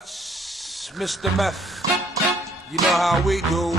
Mr. Meth, you know how we do.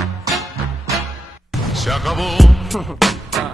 Chuckable. acabó.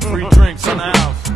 Free drinks in the house.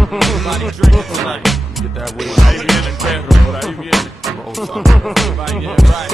Everybody drinking tonight. Get that way. Por ahí viene Pedro, por ahí viene. Everybody get right.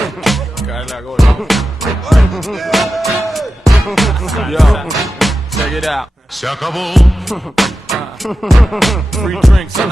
Cae la gorda. Yo, check it out. Chuckable. acabó. Free drinks in